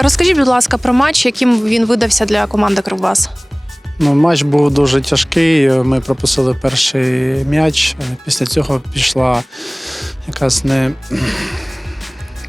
Розкажіть, будь ласка, про матч, яким він видався для команди Кривбас. Ну, матч був дуже тяжкий. Ми пропустили перший м'яч. Після цього пішла якась не,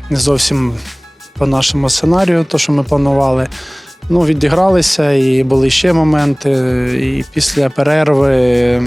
не зовсім по нашому сценарію, то, що ми планували. Ну, відігралися і були ще моменти. І після перерви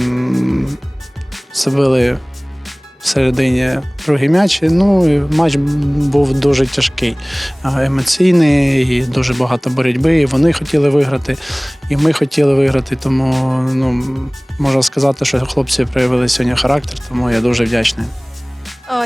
забили в середині другий м'яч. Ну, і матч був дуже тяжкий, емоційний, і дуже багато боротьби. І вони хотіли виграти, і ми хотіли виграти. Тому ну, можна сказати, що хлопці проявили сьогодні характер, тому я дуже вдячний.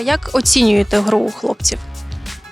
Як оцінюєте гру хлопців?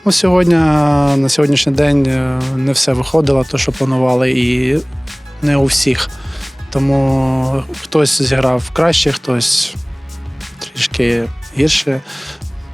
Ну, сьогодні, на сьогоднішній день е, не все виходило, те, що планували, і не у всіх. Тому хтось зіграв краще, хтось трішки гірше.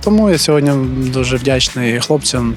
Тому я сьогодні дуже вдячний хлопцям.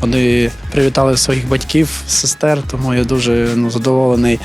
Вони привітали своїх батьків, сестер, тому я дуже ну, задоволений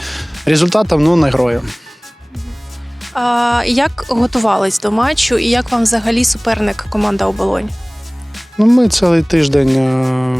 результатом, ну не грою. А, як готувались до матчу і як вам взагалі суперник команда Оболонь? Ну, ми цілий тиждень е,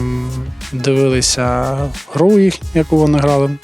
дивилися гру їх, яку вони грали.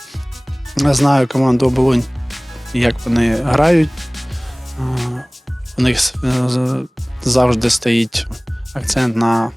Я знаю команду Оболонь, як вони грають. У них е, завжди стоїть акцент на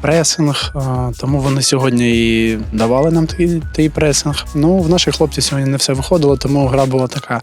пресинг, е, тому вони сьогодні і давали нам такий, такий пресинг. Ну, в наших хлопців сьогодні не все виходило, тому гра була така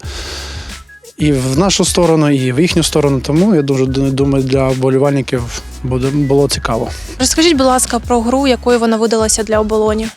і в нашу сторону, і в їхню сторону. Тому я дуже думаю, для вболівальників буде, було цікаво. Розкажіть, будь ласка, про гру, якою вона видалася для оболоні.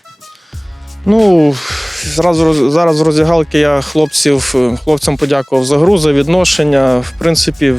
Ну, зразу зараз з роздягалки я хлопців, е, хлопцям подякував за гру, за відношення. В принципі,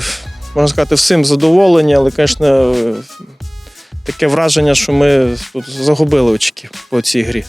можна сказати, всім задоволені, але, звісно, е, таке враження, що ми тут загубили очки по цій грі.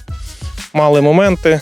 Мали моменти,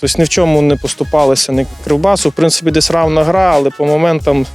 тобто ні в чому не поступалися, ні кривбасу. В принципі, десь равна гра, але по моментам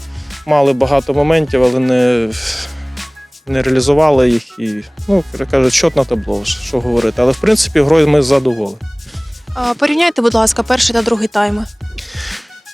мали багато моментів, але не, не реалізували їх. І, ну, кажуть, щот на табло, що говорити. Але в принципі, грою ми задоволені. Порівняйте, будь ласка, перший та другий тайми.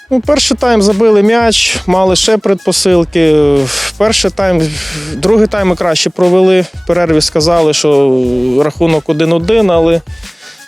Ну, перший тайм забили м'яч, мали ще предпосилки. Перший тайм, другий тайм ми краще провели. В перерві сказали, що рахунок 1-1, але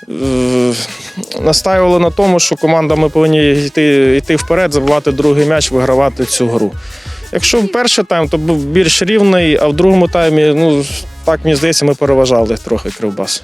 е, настаювали на тому, що команда ми повинні йти, йти вперед, забивати другий м'яч, вигравати цю гру. Якщо перший тайм, то був більш рівний, а в другому таймі, ну так мені здається, ми переважали трохи кривбас.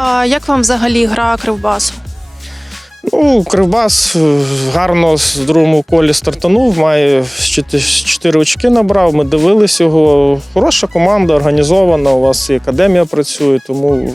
А, як вам взагалі гра Кривбасу? Ну, Кривбас гарно в другому колі стартанув, має 4 очки набрав. Ми дивились його. Хороша команда, організована. У вас і академія працює, тому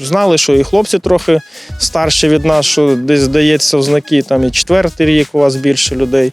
знали, що і хлопці трохи старші від нас, що десь здається в знаки, там і четвертий рік у вас більше людей.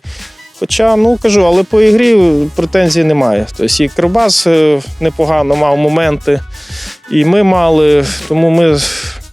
Хоча, ну кажу, але по ігрі претензій немає. Тобто і Кривбас е, непогано мав моменти, і ми мали, тому ми,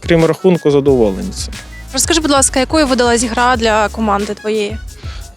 крім рахунку, задоволені цим. Розкажи, будь ласка, якою видалась гра для команди твоєї?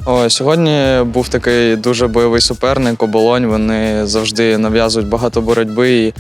О, сьогодні був такий дуже бойовий суперник, оболонь. Вони завжди нав'язують багато боротьби. І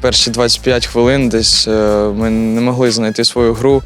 перші 25 хвилин десь е, ми не могли знайти свою гру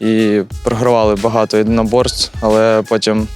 і програвали багато єдиноборств, але потім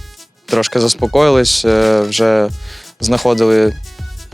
трошки заспокоїлись, е, вже знаходили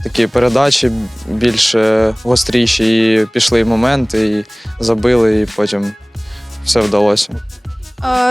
такі передачі більш е, гостріші, і пішли моменти, і забили, і потім все вдалося.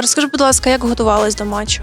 Розкажи, будь ласка, як готувались до матчу?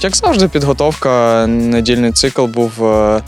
Як завжди, підготовка, недільний цикл був. е,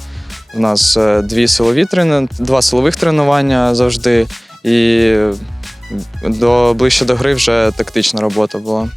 В нас е, дві силові трени... два силових тренування завжди, і до ближче до гри вже тактична робота була.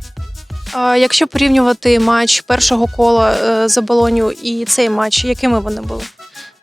Якщо порівнювати матч першого кола е, з оболоню і цей матч, якими вони були?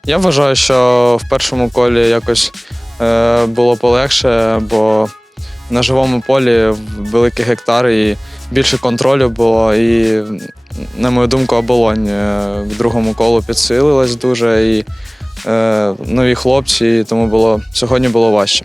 Я вважаю, що в першому колі якось е, було полегше, бо на живому полі великі гектари і більше контролю було. І, на мою думку, оболонь е, в другому колу підсилилась дуже. І нові хлопці, і тому було сьогодні було важче.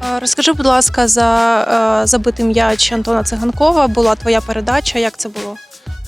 А, розкажи, будь ласка, за е, забитий м'яч Антона Циганкова. Була твоя передача. Як це було?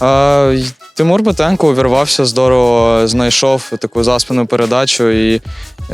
А, Тимур Бетенко увірвався здорово, знайшов таку заспану передачу, і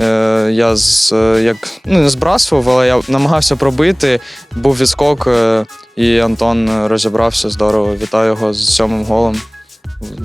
е, я з е, як ну не збрасував, але я намагався пробити. Був відскок, е, і Антон розібрався здорово. Вітаю його з сьомим голом.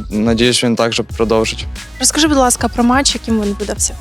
Надіюсь, він також продовжить. Розкажи, будь ласка, про матч, яким він видався.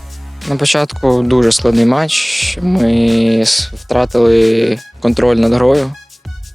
На початку дуже складний матч. Ми втратили контроль над грою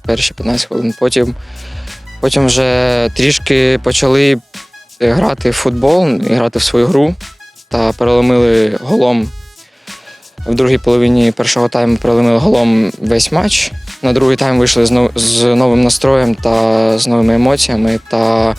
перші 15 хвилин. Потім, потім вже трішки почали е, грати в футбол, грати в свою гру та переломили голом. В другій половині першого тайму переломили голом весь матч. На другий тайм вийшли з, з новим настроєм та з новими емоціями. Та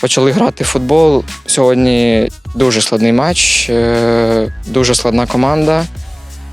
почали грати в футбол. Сьогодні дуже складний матч, е, дуже складна команда.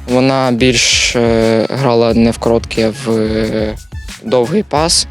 Вона більш е, грала не в короткий, а в е, довгий пас.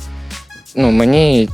Ну, мені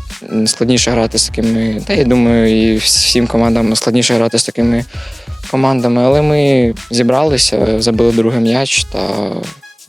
складніше грати з такими, та я думаю, і всім командам складніше грати з такими командами, але ми зібралися, забили другий м'яч та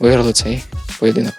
виграли цей поєдинок.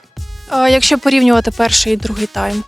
Е, Якщо порівнювати перший і другий тайм.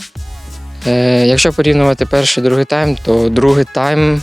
Е, якщо порівнювати перший і другий тайм, то другий тайм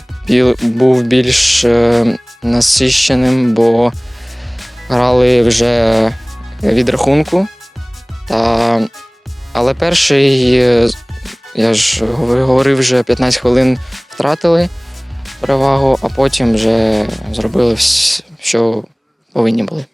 був більш е, насищеним, бо грали вже від рахунку. Та... Але перший, е, я ж говорив, вже 15 хвилин втратили перевагу, а потім вже зробили, вс- що повинні були.